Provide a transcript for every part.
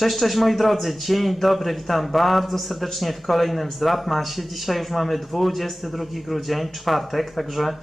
Cześć, cześć moi drodzy, dzień dobry, witam bardzo serdecznie w kolejnym Zdrapmasie. Dzisiaj już mamy 22 grudzień, czwartek, także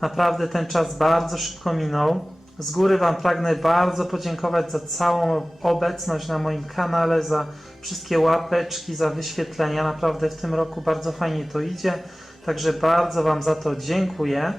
naprawdę ten czas bardzo szybko minął. Z góry Wam pragnę bardzo podziękować za całą obecność na moim kanale, za wszystkie łapeczki, za wyświetlenia. Naprawdę w tym roku bardzo fajnie to idzie, także bardzo Wam za to dziękuję.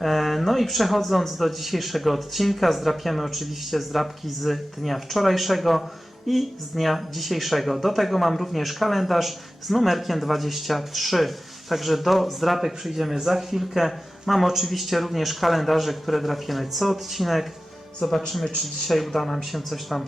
E, No i przechodząc do dzisiejszego odcinka, zdrapiemy oczywiście zdrapki z dnia wczorajszego i z dnia dzisiejszego. Do tego mam również kalendarz z numerkiem 23. Także do zdrapek przyjdziemy za chwilkę. Mam oczywiście również kalendarze, które drapiemy co odcinek. Zobaczymy, czy dzisiaj uda nam się coś tam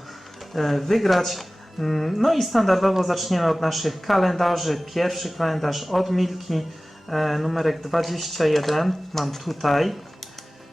e, wygrać. Mm, No i standardowo zaczniemy od naszych kalendarzy. Pierwszy kalendarz od Milki, e, numerek 21. Mam tutaj.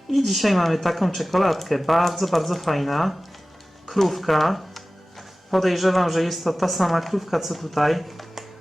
I dzisiaj mamy taką czekoladkę, bardzo, bardzo fajna. Krówka. Podejrzewam, że jest to ta sama krówka, co tutaj.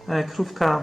E, Krówka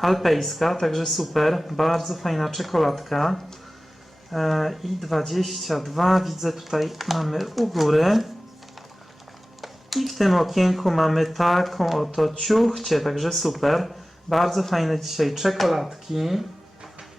alpejska, także super. Bardzo fajna czekoladka. E, I 22 widzę tutaj mamy u góry. I w tym okienku mamy taką oto ciuchcie, także super. Bardzo fajne dzisiaj czekoladki.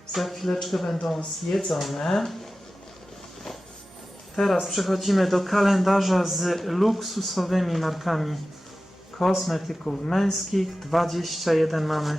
Za chwileczkę będą zjedzone. Teraz przechodzimy do kalendarza z luksusowymi markami kosmetyków męskich. 21 mamy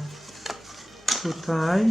tutaj.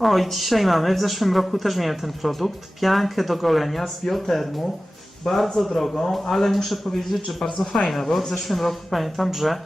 O, i dzisiaj mamy, w zeszłym roku też miałem ten produkt, piankę do golenia z biotermu. Bardzo drogą, ale muszę powiedzieć, że bardzo fajna, bo w zeszłym roku pamiętam, że,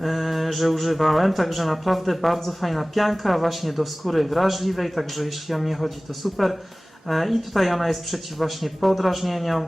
e, że używałem, także naprawdę bardzo fajna pianka właśnie do skóry wrażliwej, także jeśli o mnie chodzi, to super. E, I tutaj ona jest przeciw właśnie podrażnieniom,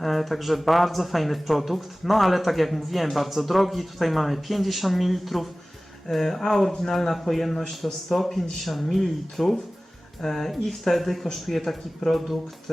e, także bardzo fajny produkt. No ale tak jak mówiłem, bardzo drogi. Tutaj mamy 50 ml, e, a oryginalna pojemność to 150 ml. I wtedy kosztuje taki produkt,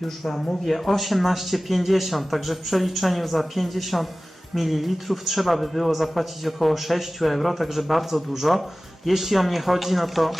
już Wam mówię, 18,50. Także w przeliczeniu za 50 ml trzeba by było zapłacić około 6 euro, także bardzo dużo. Jeśli o mnie chodzi, no to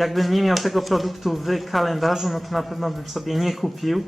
jakbym nie miał tego produktu w kalendarzu, no to na pewno bym sobie nie kupił.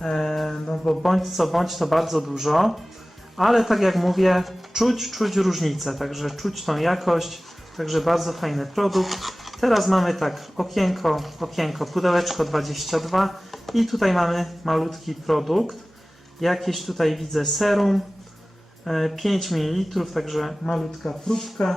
E, no bo bądź co bądź to bardzo dużo. Ale tak jak mówię, czuć, czuć różnicę, także czuć tą jakość, także bardzo fajny produkt. Teraz mamy tak, okienko, okienko, pudełeczko 22 i tutaj mamy malutki produkt. Jakieś tutaj widzę serum, e, 5 ml, także malutka próbka.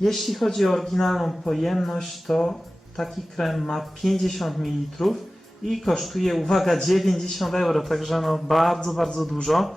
Jeśli chodzi o oryginalną pojemność, to taki krem ma 50 ml i kosztuje, uwaga, 90 euro, także no bardzo, bardzo dużo.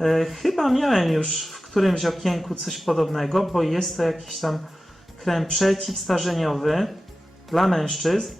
E, chyba miałem już w którymś okienku coś podobnego, bo jest to jakiś tam krem przeciwstarzeniowy dla mężczyzn.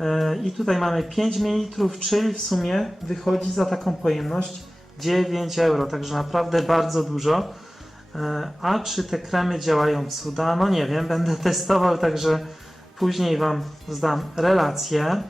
E, I tutaj mamy 5 ml, czyli w sumie wychodzi za taką pojemność 9 euro, także naprawdę bardzo dużo. E, A czy te kremy działają cuda? No nie wiem, będę testował, także później Wam zdam relację.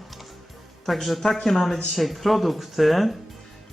Także takie mamy dzisiaj produkty.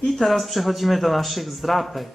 I teraz przechodzimy do naszych zdrapek.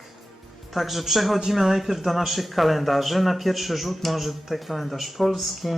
Także przechodzimy najpierw do naszych kalendarzy. Na pierwszy rzut może tutaj kalendarz polski.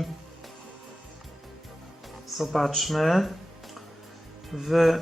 Zobaczmy. W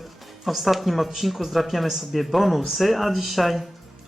ostatnim odcinku zdrapiemy sobie bonusy, a dzisiaj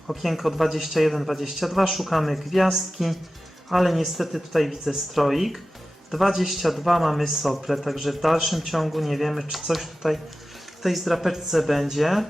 okienko 21-22 szukamy gwiazdki, ale niestety tutaj widzę stroik. 22 mamy sople, także w dalszym ciągu nie wiemy, czy coś tutaj w tej zdrapeczce będzie.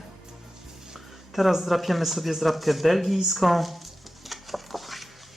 Teraz zdrapiemy sobie zdrapkę belgijską.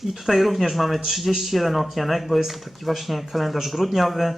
I tutaj również mamy 31 okienek, bo jest to taki właśnie kalendarz grudniowy.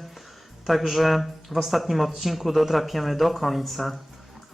Także w ostatnim odcinku dodrapiemy do końca.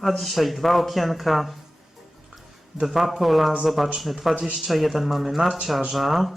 A dzisiaj dwa okienka, dwa pola. Zobaczmy, 21 mamy narciarza,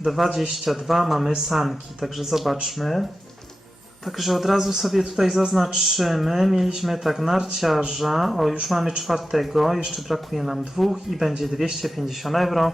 22 mamy sanki. Także zobaczmy. Także od razu sobie tutaj zaznaczymy. Mieliśmy tak narciarza. O, już mamy czwartego. Jeszcze brakuje nam dwóch i będzie 250 euro.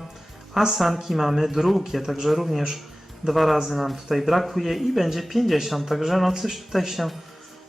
A sanki mamy drugie, także również dwa razy nam tutaj brakuje i będzie 50. Także no coś tutaj się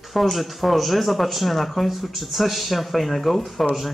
tworzy, tworzy. Zobaczymy na końcu, czy coś się fajnego utworzy.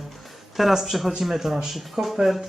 Teraz przechodzimy do naszych kopert.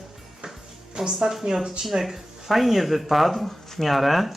Ostatni odcinek fajnie wypadł w miarę.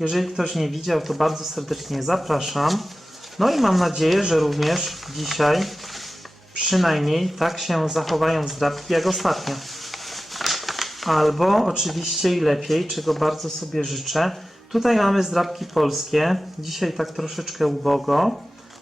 Jeżeli ktoś nie widział, to bardzo serdecznie zapraszam. No i mam nadzieję, że również dzisiaj Przynajmniej tak się zachowają zdrabki jak ostatnio. Albo oczywiście i lepiej, czego bardzo sobie życzę. Tutaj mamy zdrabki polskie. Dzisiaj tak troszeczkę ubogo,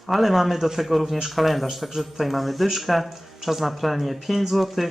ale mamy do tego również kalendarz. Także tutaj mamy dyszkę, czas na pranie 5 zł.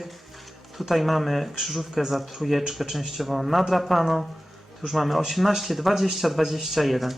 Tutaj mamy krzyżówkę za trójeczkę częściowo nadrapaną. Tu już mamy 18, 20, 21.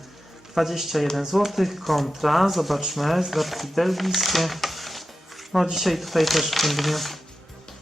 21 zł kontra, zobaczmy, zdrabki belgijskie. No dzisiaj tutaj też w tym dniu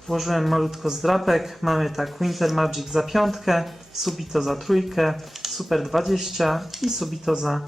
włożyłem malutko zdrapek. Mamy tak Winter Magic za piątkę, Subito za trójkę, Super 20 i Subito za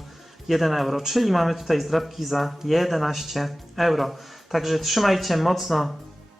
1 euro. Czyli mamy tutaj zdrapki za 11 euro. Także trzymajcie mocno,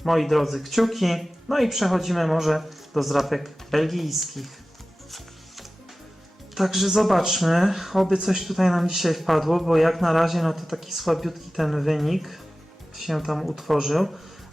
moi drodzy, kciuki. No i przechodzimy może do zdrapek belgijskich. Także zobaczmy, oby coś tutaj nam dzisiaj wpadło, bo jak na razie no to taki słabiutki ten wynik się tam utworzył.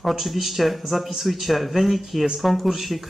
Oczywiście zapisujcie wyniki, jest konkursik.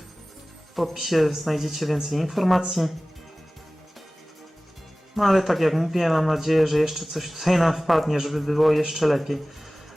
W opisie znajdziecie więcej informacji. No ale tak jak mówię, mam nadzieję, że jeszcze coś tutaj nam wpadnie, żeby było jeszcze lepiej.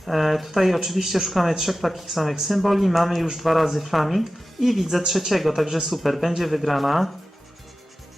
E, tutaj oczywiście szukamy trzech takich samych symboli. Mamy już dwa razy flaming i widzę trzeciego, także super, będzie wygrana.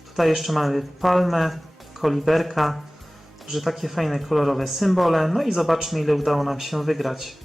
Tutaj jeszcze mamy palmę, koliberka, że takie fajne kolorowe symbole. No i zobaczmy ile udało nam się wygrać.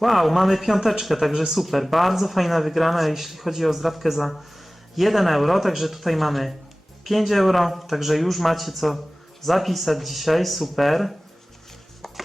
Wow, mamy piąteczkę, także super. Bardzo fajna wygrana, jeśli chodzi o zdrabkę za 1 euro. Także tutaj mamy 5 euro, także już macie co zapisać dzisiaj. Super.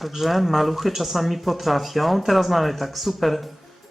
Także maluchy czasami potrafią. Teraz mamy tak super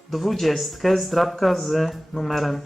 20, zdrabka z numerem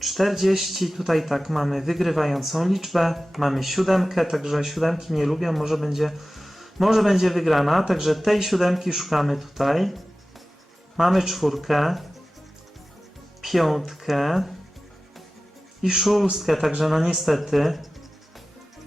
40. Tutaj tak mamy wygrywającą liczbę. Mamy siódemkę, także siódemki nie lubię, może będzie, może będzie wygrana. Także tej siódemki szukamy tutaj. Mamy czwórkę, piątkę i szóstkę, także no niestety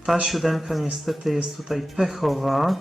ta siódemka niestety jest tutaj pechowa.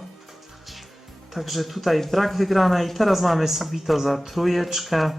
Także tutaj brak wygranej. Teraz mamy Subito za trójeczkę,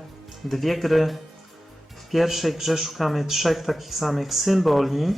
dwie gry. W pierwszej grze szukamy trzech takich samych symboli.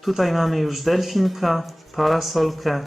Tutaj mamy już delfinka, parasolkę.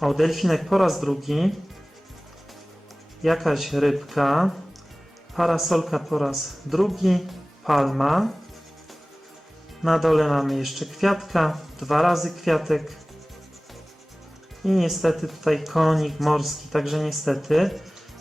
O, delfinek po raz drugi jakaś rybka, parasolka po raz drugi, palma. Na dole mamy jeszcze kwiatka, dwa razy kwiatek. I niestety tutaj konik morski, także niestety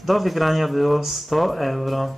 do wygrania było 100 euro.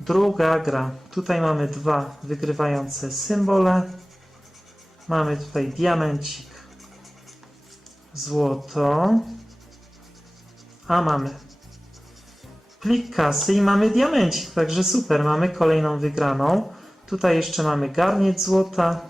Druga gra. Tutaj mamy dwa wygrywające symbole. Mamy tutaj diamencik, złoto, a mamy plik kasy i mamy diamencik, także super, mamy kolejną wygraną. Tutaj jeszcze mamy garniec złota,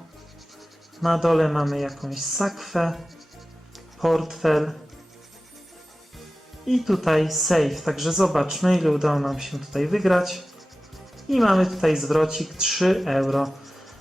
na dole mamy jakąś sakwę, portfel i tutaj safe, także zobaczmy ile udało nam się tutaj wygrać. I mamy tutaj zwrocik 3 euro.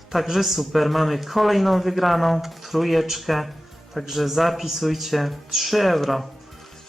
Także super, mamy kolejną wygraną, trójeczkę, także zapisujcie 3 euro.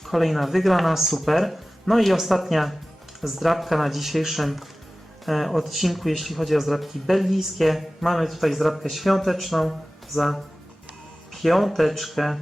Kolejna wygrana, super. No i ostatnia zdrabka na dzisiejszym e, odcinku, jeśli chodzi o zdrabki belgijskie. Mamy tutaj zdrabkę świąteczną za piąteczkę.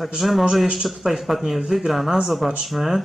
Także może jeszcze tutaj wpadnie wygrana, zobaczmy.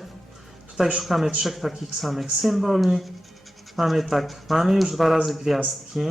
Tutaj szukamy trzech takich samych symboli. Mamy tak, mamy już dwa razy gwiazdki,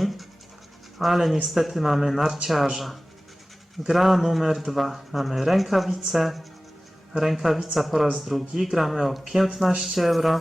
ale niestety mamy narciarza. Gra numer dwa. Mamy rękawice, Rękawica po raz drugi. Gramy o 15 euro,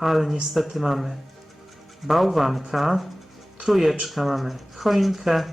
ale niestety mamy bałwanka. Trójeczka mamy choinkę.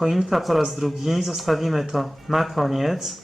Choinka po raz drugi. Zostawimy to na koniec.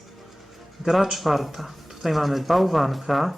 Gra czwarta. Tutaj mamy bałwanka.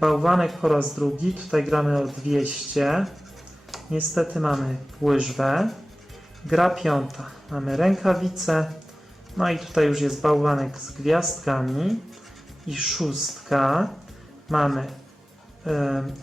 Bałwanek po raz drugi. Tutaj gramy o 200. Niestety mamy łyżwę. Gra piąta. Mamy rękawice. No i tutaj już jest bałwanek z gwiazdkami i szóstka. Mamy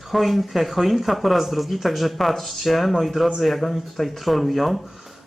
choinkę, choinka po raz drugi, także patrzcie, moi drodzy, jak oni tutaj trolują.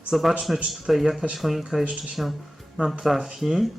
Zobaczmy, czy tutaj jakaś choinka jeszcze się nam trafi.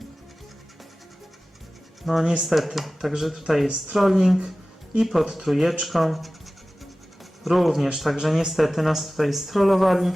No niestety, także tutaj jest trolling i pod trójeczką również, także niestety nas tutaj strollowali,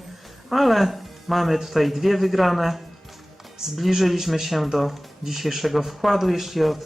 ale mamy tutaj dwie wygrane. Zbliżyliśmy się do dzisiejszego wkładu, jeśli, od,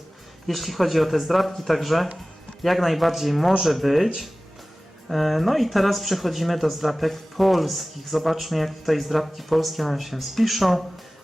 jeśli chodzi o te zdrabki, także jak najbardziej może być. E, No i teraz przechodzimy do zdrapek polskich. Zobaczmy, jak tutaj zdrapki polskie nam się spiszą.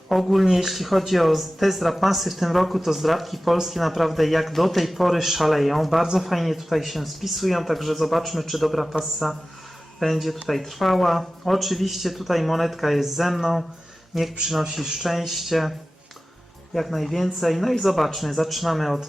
Ogólnie, jeśli chodzi o te zdrapmasy w tym roku, to zdrapki polskie naprawdę jak do tej pory szaleją. Bardzo fajnie tutaj się spisują, także zobaczmy, czy dobra passa będzie tutaj trwała. Oczywiście tutaj monetka jest ze mną. Niech przynosi szczęście jak najwięcej. No i zobaczmy, zaczynamy od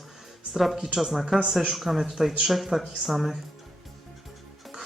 zdrapki czas na kasę. Szukamy tutaj trzech takich samych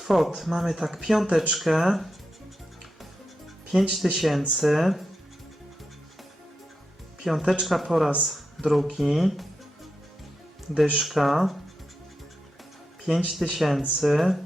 kwot. Mamy tak piąteczkę, 5000, piąteczka po raz drugi, dyszka, 5000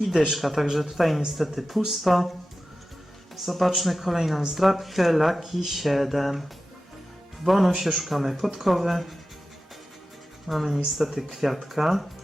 i dyszka, także tutaj niestety pusto. Zobaczmy kolejną zdrabkę, Lucky 7. W bonusie szukamy podkowy. Mamy niestety kwiatka.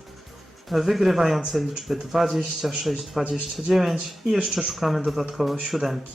Wygrywające liczby 26, 29 i jeszcze szukamy dodatkowo siódemki.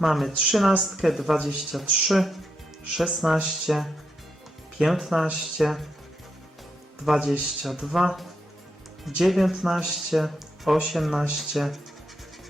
Mamy 13, 23, 16, 15, 22, 19, 18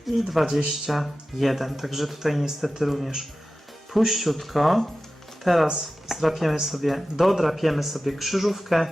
i 21. Także tutaj niestety również puściutko. Teraz zdrapiemy sobie, dodrapiemy sobie krzyżówkę.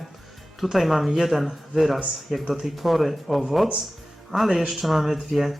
Tutaj mamy jeden wyraz, jak do tej pory owoc, ale jeszcze mamy dwie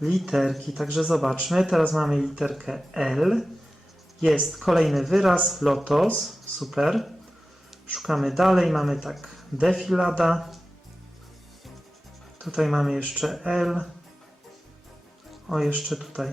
literki. Także zobaczmy. Teraz mamy literkę L. Jest kolejny wyraz, lotos. Super. Szukamy dalej. Mamy tak defilada. Tutaj mamy jeszcze L. O, jeszcze tutaj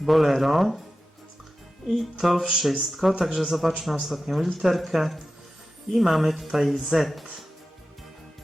bolero. I to wszystko. Także zobaczmy ostatnią literkę. I mamy tutaj Z.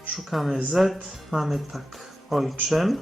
Szukamy Z. Mamy tak ojczym.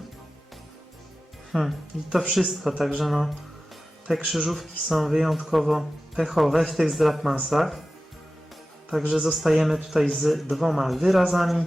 Hmm. I to wszystko. Także no, te krzyżówki są wyjątkowo pechowe w tych zdrapmasach. Także zostajemy tutaj z dwoma wyrazami.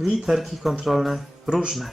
Literki kontrolne różne.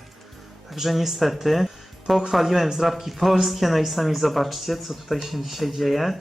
Także niestety pochwaliłem zdrabki polskie, no i sami zobaczcie, co tutaj się dzisiaj dzieje.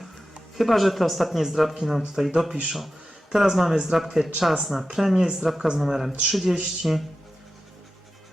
Chyba, że te ostatnie zdrabki nam tutaj dopiszą. Teraz mamy zdrabkę czas na premię, zdrabka z numerem 30.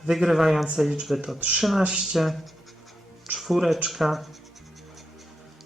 Wygrywające liczby to 13, czwóreczka,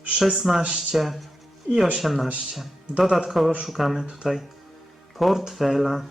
16 i 18. Dodatkowo szukamy tutaj portfela.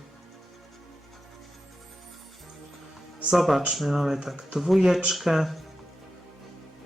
Zobaczmy, mamy tak dwójeczkę,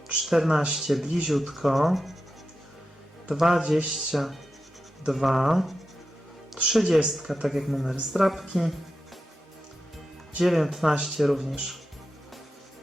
14 bliziutko, 22, 30 tak jak numer zdrabki, 19 również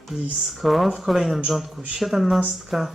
blisko, w kolejnym rządku 17,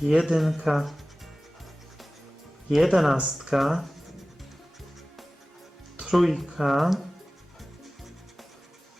1, 11, trójka,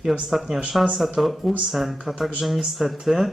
i ostatnia szansa to ósemka, także niestety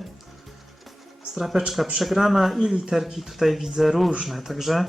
strapeczka przegrana i literki tutaj widzę różne, także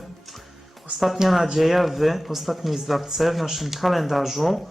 ostatnia nadzieja w ostatniej zdrabce w naszym kalendarzu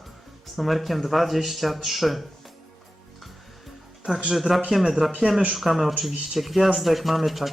z numerkiem 23. Także drapiemy, drapiemy, szukamy oczywiście gwiazdek, mamy tak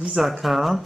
lizaka,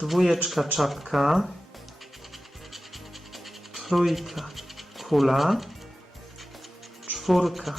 dwójeczka czapka, trójka kula, czwórka,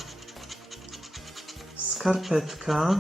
skarpetka,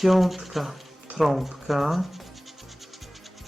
piątka, trąbka,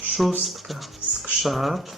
szóstka, skrzat,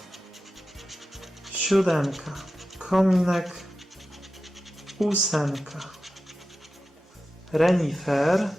siódemka, kominek, ósemka, renifer,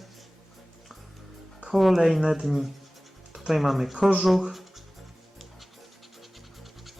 kolejne dni. Tutaj mamy kożuch,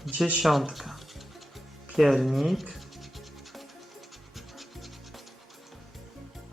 dziesiątka, piernik,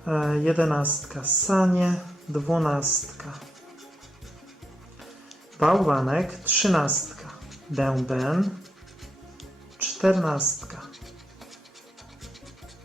e, jedenastka sanie, dwunastka bałwanek, trzynastka. Bęben, czternastka.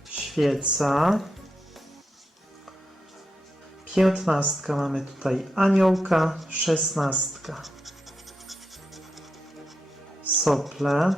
Świeca, piętnastka. Mamy tutaj aniołka, szesnastka. Sople,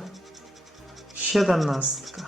siedemnastka,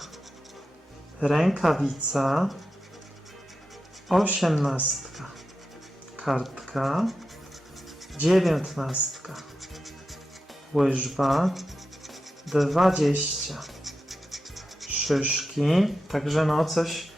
rękawica, osiemnastka, kartka, dziewiętnastka, łyżwa, dwadzieścia, szyszki, także no coś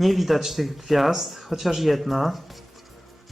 nie widać tych gwiazd, chociaż jedna,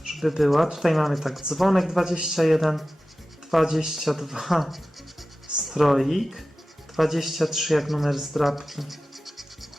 żeby była. Tutaj mamy tak dzwonek 21, 22, stroik, 23 jak numer zdrabki,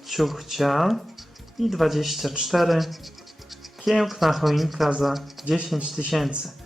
ciuchcia i 24, piękna choinka za 10 tysięcy.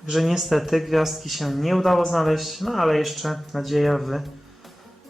Także niestety gwiazdki się nie udało znaleźć, no ale jeszcze nadzieja w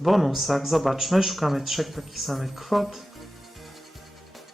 bonusach. Zobaczmy, szukamy trzech takich samych kwot.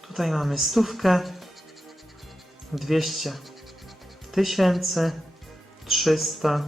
Tutaj mamy stówkę, 200 tysięcy, 300,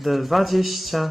20,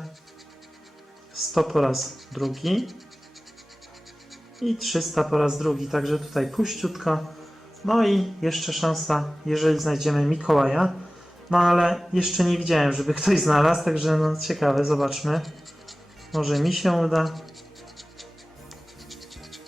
100 po raz drugi i 300 po raz drugi, także tutaj puściutko. No i jeszcze szansa, jeżeli znajdziemy Mikołaja. No ale jeszcze nie widziałem, żeby ktoś znalazł, także no ciekawe, zobaczmy. Może mi się uda.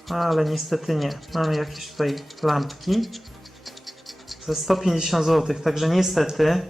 Ale niestety nie. Mamy jakieś tutaj lampki za 150 zł, także niestety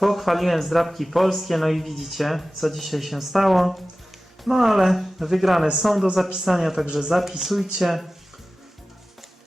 pochwaliłem zdrabki polskie, no i widzicie, co dzisiaj się stało. No ale wygrane są do zapisania, także zapisujcie.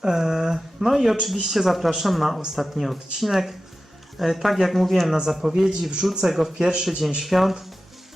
E, No i oczywiście zapraszam na ostatni odcinek. E, Tak jak mówiłem na zapowiedzi, wrzucę go w pierwszy dzień świąt,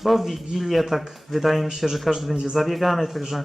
bo w Wigilię tak wydaje mi się, że każdy będzie zabiegany, także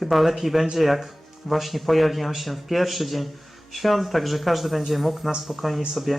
chyba lepiej będzie jak właśnie pojawią się w pierwszy dzień świąt, także każdy będzie mógł na spokojnie sobie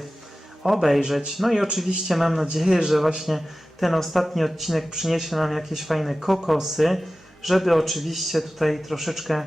obejrzeć. No i oczywiście mam nadzieję, że właśnie ten ostatni odcinek przyniesie nam jakieś fajne kokosy, żeby oczywiście tutaj troszeczkę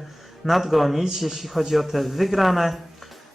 nadgonić, jeśli chodzi o te wygrane.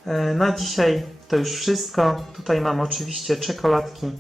E, Na dzisiaj to już wszystko. Tutaj mam oczywiście czekoladki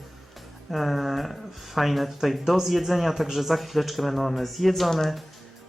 e, fajne tutaj do zjedzenia, także za chwileczkę będą one zjedzone.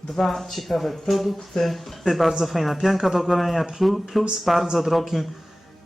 Dwa ciekawe produkty. Bardzo fajna pianka do golenia plu- plus bardzo drogi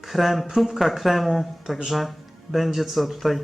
krem, próbka kremu, także będzie co tutaj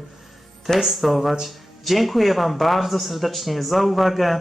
testować. Dziękuję Wam bardzo serdecznie za uwagę.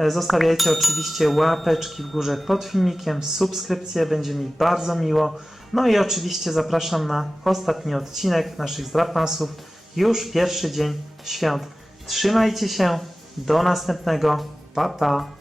E, Zostawiajcie oczywiście łapeczki w górze pod filmikiem, subskrypcję, będzie mi bardzo miło. No i oczywiście zapraszam na ostatni odcinek naszych zdrapasów, już pierwszy dzień świąt. Trzymajcie się, do następnego, pa pa!